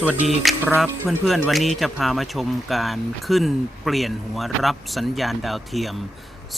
สวัสดีครับเพื่อนๆ วันนี้จะพามาชมการขึ้นเปลี่ยนหัวรับสัญญาณดาวเทียม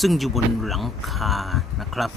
ซึ่งอยู่บนหลังคานะครับ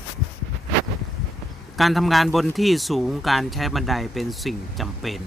การทำงานบนที่สูงการใช้บันไดเป็นสิ่งจำเป็น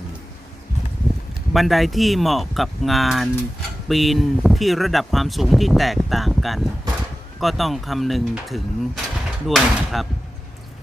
บันไดที่เหมาะกับงานปีนที่ระดับความสูงที่แตกต่างกัน ก็ต้องคำนึงถึงด้วยนะครับ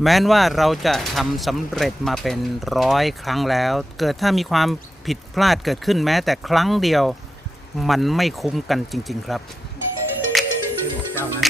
แม้นว่าเราจะทำสำเร็จมาเป็นร้อยครั้งแล้ว เกิดถ้ามีความผิดพลาดเกิดขึ้นแม้แต่ครั้งเดียวมันไม่คุ้มกันจริง ๆ ครับหมวกเจ้านะ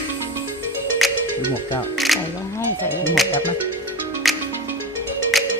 หรือหมวกเจ้าใส่ลงให้ใส่หลรืองหมวกแป๊บนะ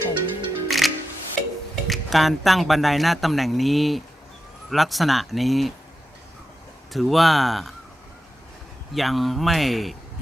ใส่ลงการตั้งบันไดหน้าตำแหน่งนี้ ลักษณะนี้ ถือว่ายังไม่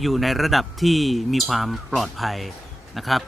อยู่ในระดับที่มีความปลอดภัยนะครับ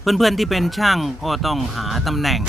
เพื่อนๆที่เป็นช่างก็ต้องหาตำแหน่ง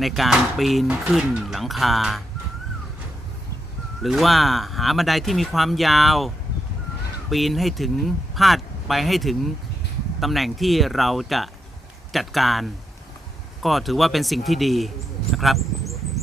ในการปีนขึ้นหลังคา หรือว่าหาบันไดที่มีความยาว ปีนให้ถึงพาดไปให้ถึงตำแหน่งที่เราจะจัดการ ก็ถือว่าเป็นสิ่งที่ดีนะครับ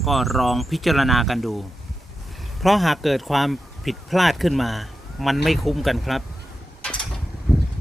ก็ลองพิจารณากันดู เพราะหากเกิดความผิดพลาดขึ้นมา มันไม่คุ้มกันครับ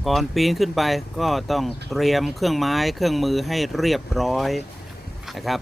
ก่อนปีนขึ้นไปก็ต้องเตรียมเครื่องไม้เครื่องมือให้เรียบร้อยนะครับ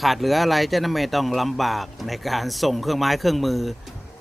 ขาดเหลืออะไรจะไม่ต้องลำบากในการส่งเครื่องไม้เครื่องมือ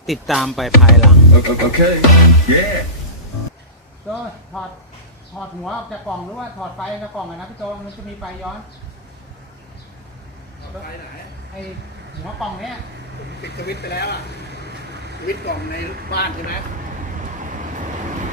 ติดตามไปภายหลัง Okay. Yeah. โจถอดถอดหัวออกจากกล่องหรือว่าถอดไฟจากกล่องอะนะพี่โจมันจะมีไฟย้อนไฟไหนไอหัวกล่องเนี้ย ปิดสวิตช์ไปแล้วอะส วิตกล่องในบ้านใช่ไหม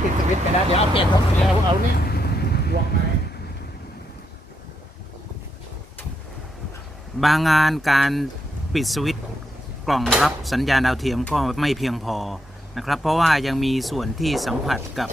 ปิดสวิตช์ไปแล้วเดี๋ยวเอาเปลี่ยนเขาเดี๋ยวเอาเอาเนี่ยบวกไหมบางงานการปิดสวิตช์กล่องรับสัญญาณดาวเทียมก็ไม่เพียงพอนะครับ เพราะว่ายังมีส่วนที่สัมผัสกับ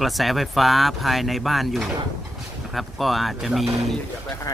กระแสไฟฟ้าภายในบ้านอยู่นะครับ ก็อาจจะมีเดี๋ยวไปให้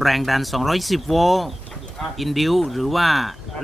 แรงดัน 210 โวลต์อินดิวหรือว่า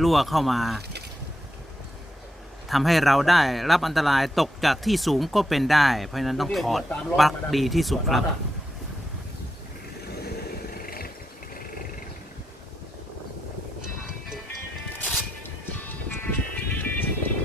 รั่วเข้ามา ทำให้เราได้รับอันตรายตกจากที่สูงก็เป็นได้ เพราะฉะนั้นต้องถอดปลั๊กดีที่สุดครับ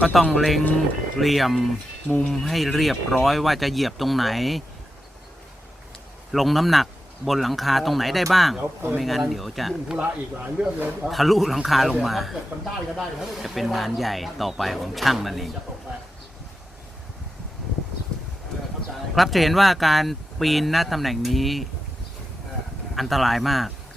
ก็ต้องเล็งเหลี่ยมมุมให้เรียบร้อยว่าจะเหยียบตรงไหน ลงน้ำหนัก บนหลังคาตรงไหนได้บ้างเพราะไม่งั้นเดี๋ยวจะยื่นธุระอีกหลายเรื่องเลยทะลุหลังคาลงมาเกิดมันได้ก็ได้แล้วจะเป็นงานใหญ่ต่อไปของช่างนั่นเองจะตกไปเออเข้าใจครับจะเห็นว่าการปีนหน้าตำแหน่งนี้เอออันตรายมาก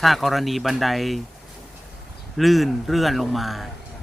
ถ้ากรณีบันไดลื่นเลื่อนลงมา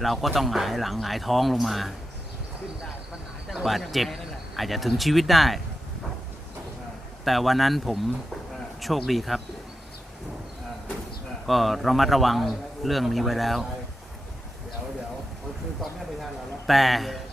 เราก็ต้องหงายหลังหงายท้องลงมา บาดเจ็บอาจจะถึงชีวิตได้ แต่วันนั้นผม โชคดีครับ ก็ระมัดระวังเรื่องนี้ไว้แล้วเดี๋ยวเดี๋ยวคือตอนนี้ไม่ทันแล้ว แต่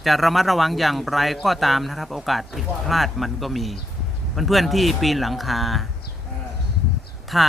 จะระมัดระวังอย่างไรก็ตามนะครับ โอกาสผิดพลาดมันก็มี เพื่อนๆที่ปีนหลังคาอ่าถ้า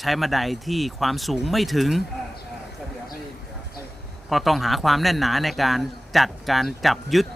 ใช้บันไดที่ความสูงไม่ถึงอ่าอ่าก็เดี๋ยวให้เดี๋ยวให้ก็ต้องหาความแน่นหนาในการจัดการจับยึด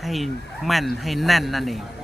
ให้แม่นให้แน่นนั่นเองนะครับเ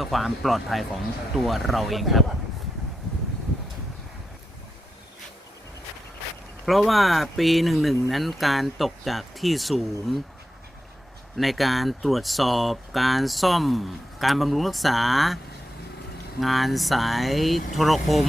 พื่อความปลอดภัยของตัวเราเองครับ เพราะว่าปีหนึ่งหนึ่งนั้นการตกจากที่สูง ในการตรวจสอบการซ่อมการบำรุงรักษา งานสายโทรคม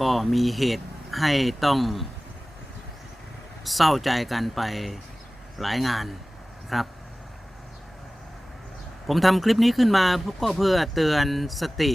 ก็มีเหตุให้ต้องเศร้าใจกันไปหลายงานครับ ผมทำคลิปนี้ขึ้นมาก็เพื่อเตือนสติ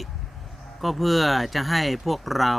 ก็เพื่อจะให้พวกเรา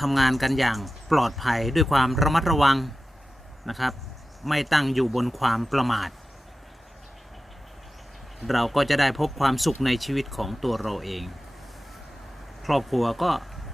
ทำงานกันอย่างปลอดภัยด้วยความระมัดระวังนะครับ ไม่ตั้งอยู่บนความประมาท เราก็จะได้พบความสุขในชีวิตของตัวเราเอง ครอบครัวก็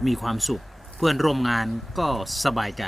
มีความสุขเพื่อนร่วมงานก็สบายใจ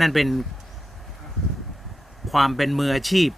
นั่นเป็นความเป็นมืออาชีพ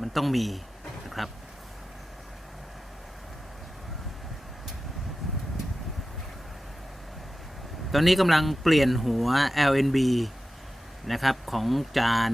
มันต้องมีนะครับ ตอนนี้กำลังเปลี่ยนหัว LNB นะครับ ของจาน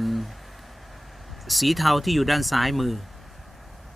สีเทาที่อยู่ด้านซ้ายมือ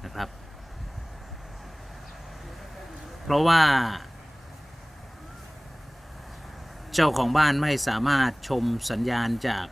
นะครับ เพราะว่า เจ้าของบ้านไม่สามารถชมสัญญาณจาก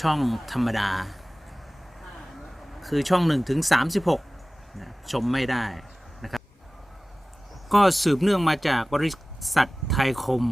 ช่องธรรมดา คือช่อง1ถึง36นะชมไม่ได้นะครับ ก็สืบเนื่องมาจากบริษัทไทยคม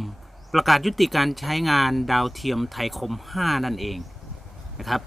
ประกาศยุติการใช้งานดาวเทียมไทยคม 5 นั่นเองนะครับ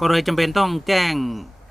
ก็เลยจำเป็นต้องแจ้ง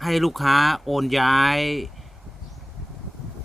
ให้ลูกค้าโอนย้าย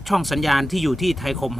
ช่องสัญญาณที่อยู่ที่ไทยคม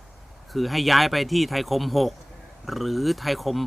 5 คือให้ย้ายไปที่ไทยคม 6 หรือไทยคม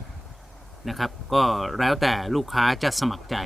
8นะครับก็แล้วแต่ลูกค้าจะสมัครใจ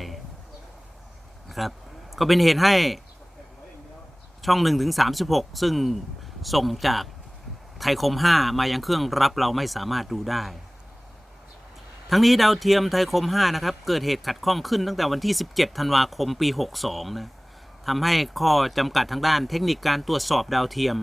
นะครับ ก็เป็นเหตุให้ช่อง1ถึง36 ซึ่งส่งจากไทยคม 5 มายังเครื่องรับเราไม่สามารถดูได้ ทั้งนี้ดาวเทียมไทยคม 5 นะครับ เกิดเหตุขัดข้องขึ้นตั้งแต่วันที่ 17 ธันวาคมปี 62 นะทำให้ข้อจำกัดทางด้านเทคนิคการตรวจสอบดาวเทียม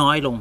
น้อยลง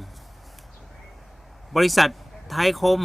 บริษัทไทยคม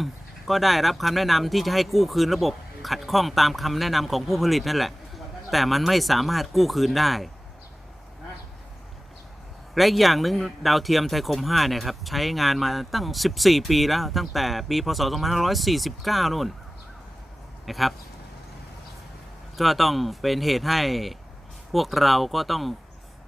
ก็ได้รับคำแนะนำที่จะให้กู้คืนระบบ ขัดข้องตามคำแนะนำของผู้ผลิตนั่นแหละ แต่มันไม่สามารถกู้คืนได้ และอีกอย่างหนึ่งดาวเทียมไทยคม 5 เนี่ยครับ ใช้งานมาตั้ง 14 ปีแล้วตั้งแต่ปีพศ 2549 นู่นนะครับ ก็ต้องเป็นเหตุให้พวกเราก็ต้อง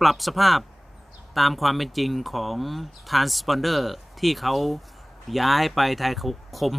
ปรับสภาพตามความเป็นจริงของ transponder ที่เขาย้ายไปไทยคม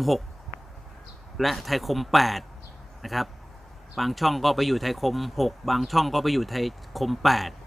6 และไทยคม 8 นะครับ บางช่องก็ไปอยู่ไทยคม 6 บางช่องก็ไปอยู่ไทยคม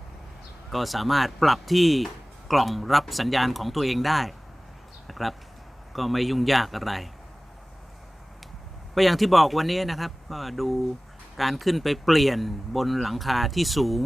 8 ก็สามารถปรับที่กล่องรับสัญญาณของตัวเองได้นะครับ ก็ไม่ยุ่งยากอะไรก็อย่างที่บอกวันนี้นะครับก็ดูการขึ้นไปเปลี่ยนบนหลังคาที่สูง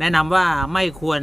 แนะนำว่าไม่ควร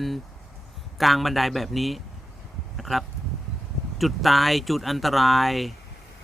กลางบันไดแบบนี้นะครับ จุดตายจุดอันตราย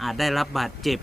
อาจได้รับบาดเจ็บ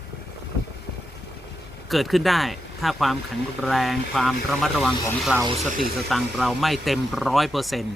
เกิดขึ้นได้ ถ้าความแข็งแรงความระมัดระวังของเราสติสตังเราไม่เต็มร้อยเปอร์เซ็นต์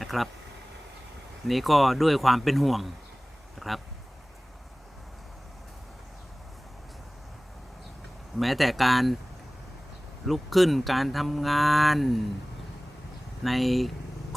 นะครับ นี่ก็ด้วยความเป็นห่วงนะครับ แม้แต่การลุกขึ้นการทำงานใน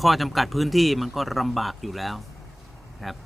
ข้อจำกัดพื้นที่มันก็ลำบากอยู่แล้วครับ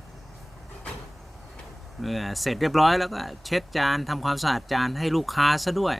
เมื่อเสร็จเรียบร้อยแล้วก็เช็ดจานทำความสะอาดจานให้ลูกค้าซะด้วย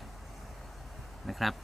นะครับ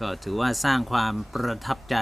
ก็ถือว่าสร้างความประทับใจ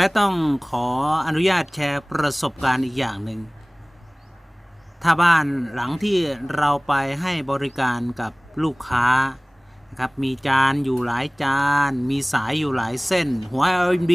และต้องขออนุญาตแชร์ประสบการณ์อีกอย่างหนึ่ง ถ้าบ้านหลังที่เราไปให้บริการกับลูกค้านะครับมีจานอยู่หลายจาน มีสายอยู่หลายเส้น หัว LNB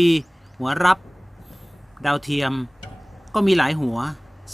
หัวรับดาวเทียม ก็มีหลายหัว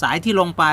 สายที่ลงไป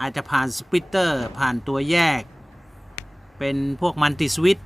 อาจจะผ่านสปิตเตอร์ผ่านตัวแยก เป็นพวกมันติสวิต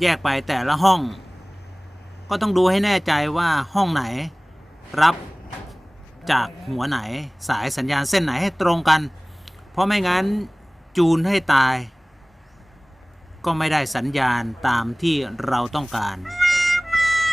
แยกไปแต่ละห้อง ก็ต้องดูให้แน่ใจว่าห้องไหนรับจากหัวไหนสายสัญญาณเส้นไหนให้ตรงกัน เพราะไม่งั้นจูนให้ตาย ก็ไม่ได้สัญญาณตามที่เราต้องการ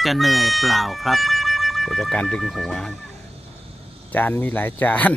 จะเหนื่อยเปล่าครับเกิดจากการดึงหัว จานมีหลายจาน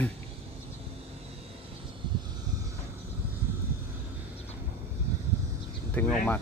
ถึงออกมา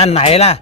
านไหนล่ะ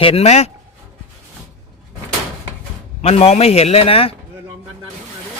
เห็นไหม มันมองไม่เห็นเลยนะ เออลองดันดันเข้ามาดิ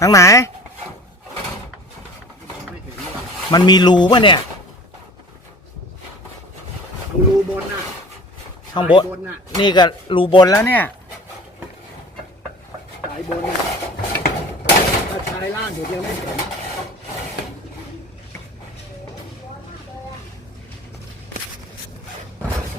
ทางไหนมันมีรูป่ะเนี่ย เอารูบนน่ะข้างบน สยบนน่ะนี่ก็รูบนแล้วเนี่ย สายบนน่ะ ถ้าชายล่างเดี๋ยวยังไม่เห็น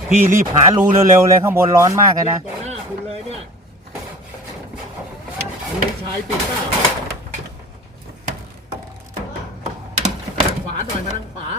พี่รีบหารูเร็วๆเลยข้างบนร้อนมากเลยนะ ตรงหน้าคุณเลยเนี่ยมันมีชายติดเปล่าขวาหน่อยมาทางขวา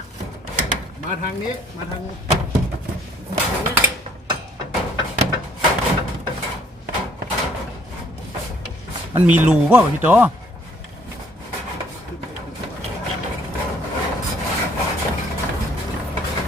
มาทางนี้ มาทางทางเนี้ยมันมีรูเปล่ะพี่โต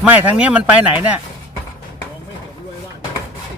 ไม่ทางเนี้ยมันไปไหนเนี่ย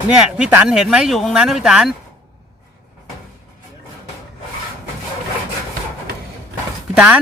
เนี่ยพี่ตันเห็นไหมอยู่ตรงนั้นนะพี่ตันพี่ตัน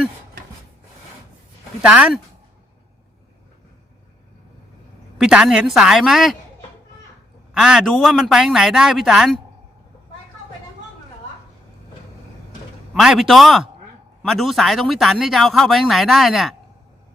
พี่ตันพี่ตันเห็นสายไหมอ่า ดูว่ามันไปทางไหนได้พี่ตันไปเข้าไปในห้องน่ะเหรอไม่พี่โตมาดูสายตรงพี่ตันนี่จะเอาเข้าไปทางไหนได้เนี่ย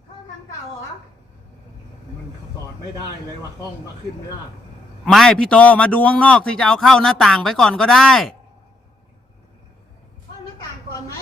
เข้าทางเก่าเหรอ มันสอด ไม่ได้เลยว่าห้องมาขึ้นไม่ได้ไม่พี่โตมาดูข้างนอกที่จะเอาเข้าหน้าต่างไปก่อนก็ได้ เข้าหน้าต่างก่อนไหม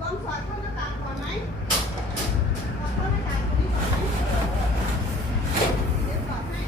ลองสอดเข้าหน้าต่างก่อนไหมสอดเข้าหน้าต่างตรงนี้ก่อนไหมเดี๋ยวสอดให้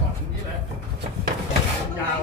สอดตรงนี้เลยยาว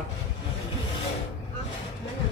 เอานั่นน่ะ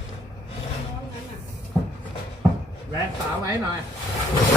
มองงั้นน่ะ แหวนสาวมาให้หน่อย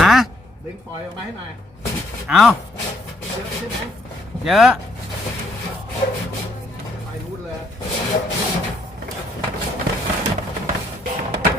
ฮะดึงปล่อยออกมาให้หน่อย เอาเยอะใช่ไหมเยอะ ไปรูดเลย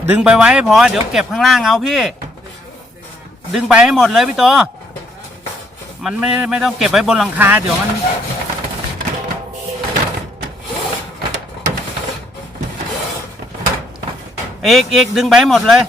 ดึงไปไว้ให้พอ เดี๋ยวเก็บข้างล่างเอาพี่ ดึงไปให้หมดเลยพี่โต มันไม่ไม่ต้องเก็บไว้บนหลังคา เดี๋ยวมัน อีกอีกดึงไปให้หมดเลย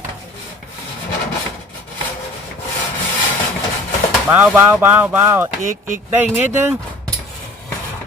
บาเบาเบาเบาอีกอีกได้อีกนิดนึง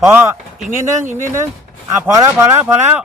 พออีกนิดนึงอีกนิดนึงอะพอแล้วพอแล้วพอแล้ว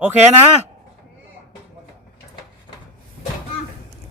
โอเคนะอะ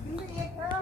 ดึงไปอีกเถอะ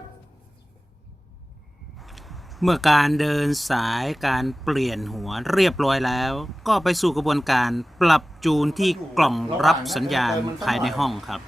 เมื่อการเดินสายการเปลี่ยนหัวเรียบร้อยแล้ว ก็ไปสู่กระบวนการปรับจูนที่กล่องรับสัญญาณภายในห้องครับ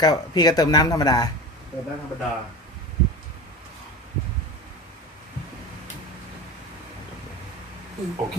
ก็พี่ก็เติมน้ำธรรมดาเดินได้ธรรมดา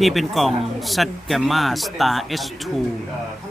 นี่เป็นกล่อง z Gamma Star S2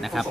นะครับ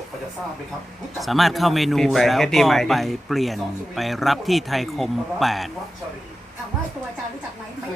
สามารถเข้าเมนูพี่ไปแล้ว HDMI ก็ดิไปเปลี่ยนไปรับที่ไทยคม 8 ถามว่าตัวอาจารย์รู้จักไหมไม่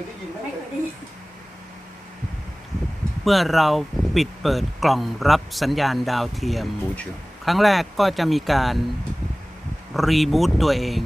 ไม่เคยได้ยินเมื่อเราปิดเปิดกล่องรับสัญญาณดาวเทียม ครั้งแรกก็จะมีการรีบูตตัวเอง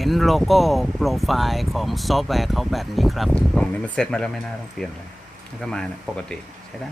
เห็นโลโก้โปรไฟล์ของซอฟต์แวร์เขาแบบนี้ครับ กล่องนี้มันเซ็ตมาแล้วไม่น่าต้องเปลี่ยนเลยมันก็มาเนี่ยปกติใช้ได้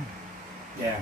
แย่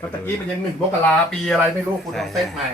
ก็ตะกี้มันยังหนึ่งมกราปีอะไรไม่รู้คุณต้องเซตใหม่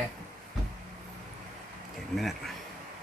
เห็นไหมเนี่ย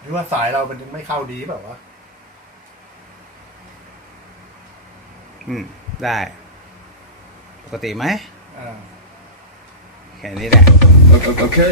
หรือว่าสายเรามันยังไม่เข้าดีแบบว่าวะอืม ได้ ปกติไหมอ่า แค่นี้แหละ Okay.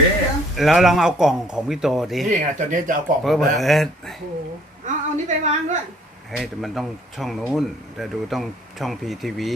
Yeah. แล้วลองเอากล่องของพี่โตดินี่ไงตอนนี้จะเอากล่องเพิ่มเปิแล้วดโอ้โหเอาเอานี่ไปวางด้วยเฮ้ยแต่มันต้องช่องนู้นแต่ดูต้องช่องพีทีวี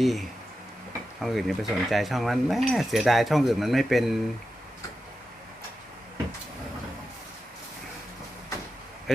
ช่องอื่นอย่าไปสนใจช่องนั้นแม่เสียดายช่องอื่นมันไม่เป็น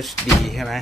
HD ใช่ไหม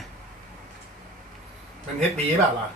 มันเฮดดีแบบล่ะ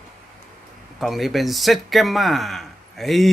กล่องนี้เป็นเซตแกมมาเอ้ย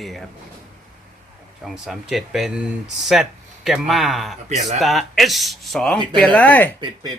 นี่ครับช่ องสามเจ็ดเป็นเซตแกมมาเปลี่ยนแล้วสตาร์เอสสองปิดเปลี่ยนเลย ปิดปิด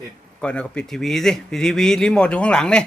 ปิดก่อนเราก็ปิดทีวีสิปิดทีวีรีโมทอยู่ข้างหลังนี่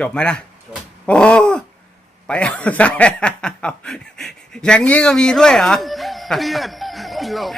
จบไหมล่ะจบ โอ้ไปเอาใส่เอาอย่างนี้ก็มีด้วยเหรอ เครียดโลก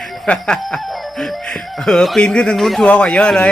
เออ ปีนขึ้นทางนู้นชัวร์กว่าเยอะเลย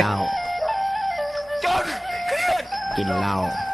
กินเหล้าเ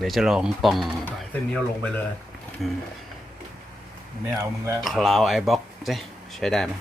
ดี๋ยวจะลองกล่องสายเส้นนี้เราลงไปเลยไม่เอามึงแล้ว Cloud iBox สิใช้ได้ไหม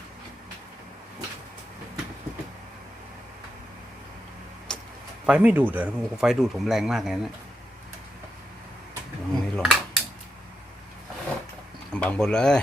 ไฟไม่ดูดเหรอโอ้โหไฟดูดผมแรงมากเลยนะลองนี้ลงบางบนเลย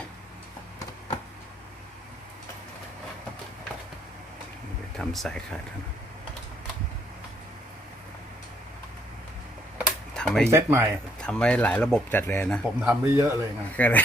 ไปทำสายขาดกันท ทำไว้เซตใหม่ทำให้หลายระบบจัดเลยนะ ผมทำไม่เยอะเลยไงก็เลย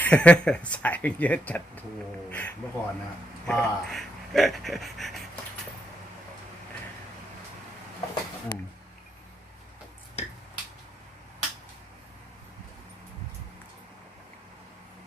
สายเยอะจัดโอ้เมื่อก่อนนะป้า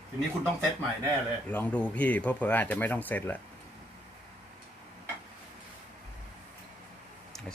ทีนี้คุณต้องเซตใหม่แน่เลย ลองดูพี่ เพราะเผื่ออาจจะไม่ต้องเซตละ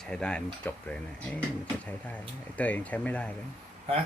ใช้ได้มันจบเลยนะเอ้ยมันจะใช้ได้ไหมไอ้เตยยังใช้ไม่ได้เลย ฮะ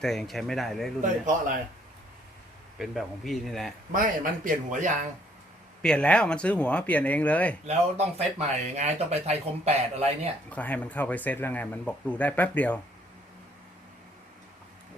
เตยยังใช้ไม่ได้เลยรุ่นได้เนี้ยเพราะอะไร เป็นแบบของพี่นี่แหละ ไม่มันเปลี่ยนหัวยาง เปลี่ยนแล้วมันซื้อหัวมาเปลี่ยนเองเลย แล้วต้องเซตใหม่ไงต้องไปไทยคมแปดอะไรเนี่ย ก็ให้มันเข้าไปเซ็ตแล้วไง มันบอกดูได้แป๊บเดียว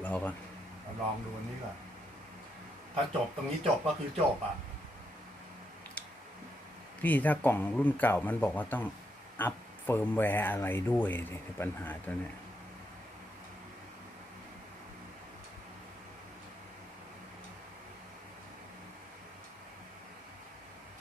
รอก่อนเราลองดูอันนี้ก่อนถ้าจบตรงนี้จบก็คือจบอะ พี่ถ้ากล่องรุ่นเก่ามันบอกว่าต้องอัพเฟิร์มแวร์อะไรด้วยนี่คือปัญหาตัวเนี้ย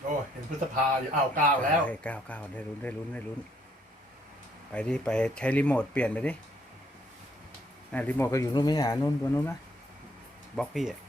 โอ้ยเห็นพฤษภาอยู่อ้าวเก้าแล้วเฮ้ยเก้าเก้าได้ลุ้นได้ลุ้นได้ลุ้น ไปดิไปใช้รีโมทเปลี่ยนไปดิน่ะรีโมทก็อยู่นู่นไม่ใช่เหรอนู่นตัวนู้นนะบล็อกพี่อะ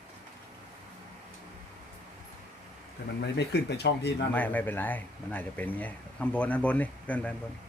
แต่มันไม่ไม่ขึ้นไปช่องที่นั่นไม่เลยไม่เป็นไร มันอาจจะเป็นไงข้างบนอันบนนี่เลื่อนไปอันบนเนี่ย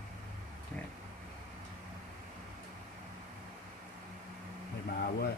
ไม่มาเว้ย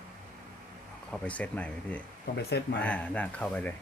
เข้าไปเซตใหม่ไหมพี่ต้องไปเซตใหม่อ่าได้เข้าไปเลย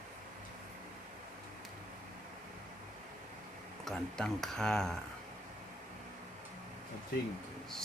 การตั้งค่าจริง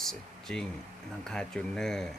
setting ตั้งค่าจูเนอร์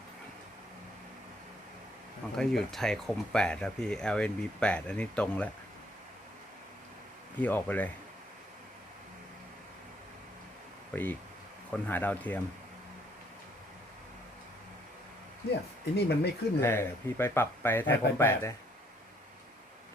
มันก็อยู่ไทยคมแปดแล้วพี่ LNB แปดอันนี้ตรงแล้ว พี่ออกไปเลย ไปอีก คนหาดาวเทียมเนี่ยไอ้นี่มันไม่ขึ้นเอเลยอพี่ไปปรับไปไทยคมไปแปแปดดได้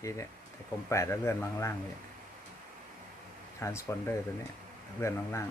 ทีเนี้ยไทยคมแปดแล้วเลื่อนมาข้างล่างเลย transponder ตัวเนี้ยเลื่อนมาข้างล่าง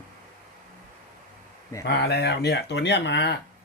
เนี่ยมาแล้วเนี่ย ตัวเนี้ยมา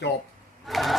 จบ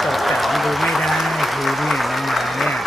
จดจับมันดูไม่ได้คือนี่มันมาเนี่ย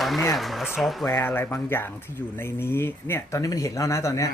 ตอนเนี้ยเหมือนซอฟต์แวร์อะไรบางอย่างที่อยู่ในนี้ เนี่ย ตอนนี้มันเห็นแล้วนะตอนเนี้ย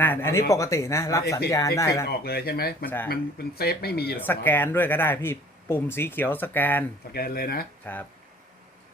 น่าอันนี้ปกตินะ รับสัญญาณได้เอฟเฟกแล้วต์ออกเลยใช่ไหมมันใช่ มันมันเซฟไม่มีเหรอสแกนด้วยก็ได้พี่ปุ่มสีเขียวสแกนสแกนเลยนะครับ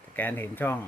สแกนเห็นช่อง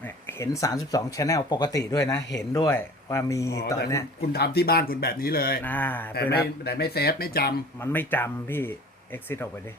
เนี่ยเห็น 32 channel ปกติด้วยนะ เห็นด้วยว่ามีอ๋อตอนแต่เนี้ยคุณคุณทำที่บ้านคุณแบบนี้เลย อ่าแต่เป็นไม่แบบแต่ไม่เซฟไม่จำมันไม่จำพี่ exit ออกไปดิ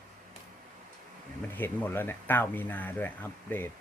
เนี่ยมันเห็นหมดแล้วเนี่ย9มีนาด้วย อัปเดต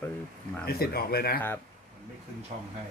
ปึ๊บมาหมดไอ้สิทธิ์ออกเลยนะ ครับมันไม่ขึ้นช่องให้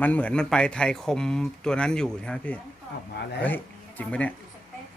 มันเหมือนมันไปไทยคมตัวนั้นอยู่ใช่ไหมพี่อ้าวมาแล้วเฮ้ย จริงปะเนี่ย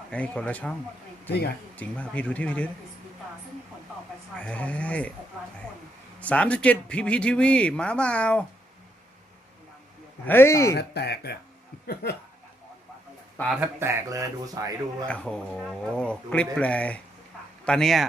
เฮ้ยคนละช่องนี่ไงจริงป่ะพี่ดูที่พี่ดูดิเฮ้ยสามสิบเจ็ดพีพีทีวีมาเปล่าเฮ้ย ตาแทบแตกเนี่ยตาแทบแตกเลยดูใสดูว่าโอ้โห คลิปเลย ตอนเนี้ย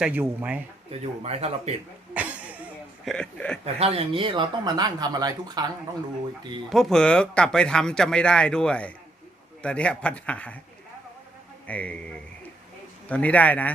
จะอยู่ไหมจะอยู่ไหมถ้าเราปิด แต่ถ้าอย่างนี้เราต้องมานั่งทำอะไรทุกครั้งต้องดูอีกทีพวกเผลอกลับไปทำจะไม่ได้ด้วย แต่เนี้ยปัญหา เออตอนนี้ได้นะ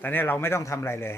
ตอนนี้เราไม่ต้องทำอะไรเลย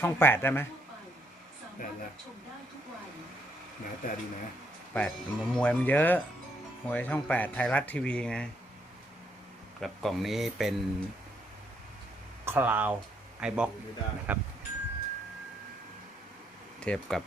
ช่องแปดได้ไหมแต่ละนะแต่ดีนะแปดมวยมันเยอะ มวยช่องแปดไทยรัฐทีวีไงกับกล่องนี้เป็น คลาวไอบ็อกไม่ได้นะครับ เทียบกับ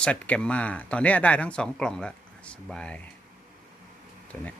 เซตแกมมาตอนนี้ได้ทั้งสองกล่องแล้ว สบาย ตัวเนี้ย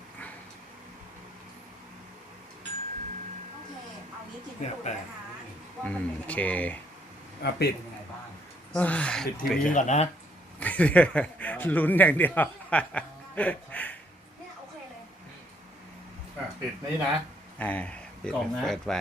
เนี่ยแปดอืมโอเคอะปิดปิดทีวีก่อนนะ ลุ้นอย่างเดียวอะปิดนี่นะ อ่า ปิดกล่องนะเปิดไป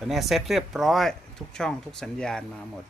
ตอนนี้เซ็ตเรียบร้อยทุกช่องทุกสัญญาณมาหมด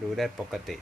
ดูได้ปกติ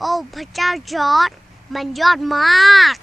โอ้พระเจ้าจอร์ดมันยอดมาก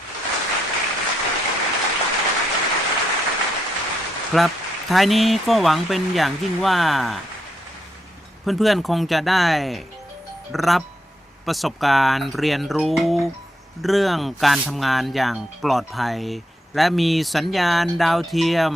ครับท้ายนี้ก็หวังเป็นอย่างยิ่งว่า เพื่อนๆคงจะได้รับประสบการณ์เรียนรู้เรื่องการทำงานอย่างปลอดภัย และมีสัญญาณดาวเทียม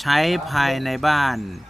ใช้ภายในบ้านเ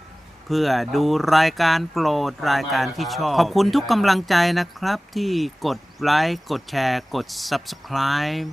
พื่อดูรายการโปรดรายการที่ชอบ ขอบคุณทุกกำลังใจนะครับที่กดไลค์กดแชร์ กด Subscribe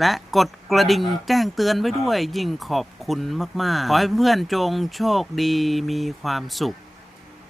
และกดกระดิ่งแจ้งเตือนไว้ด้วยยิ่งขอบคุณมาก ๆ ขอให้เพื่อนจงโชคดีมีความสุข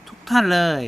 ทุกท่านเลย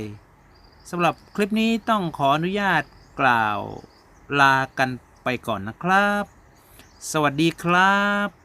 สำหรับคลิปนี้ต้องขออนุญาตกล่าวลากันไปก่อนนะครับ สวัสดีครับ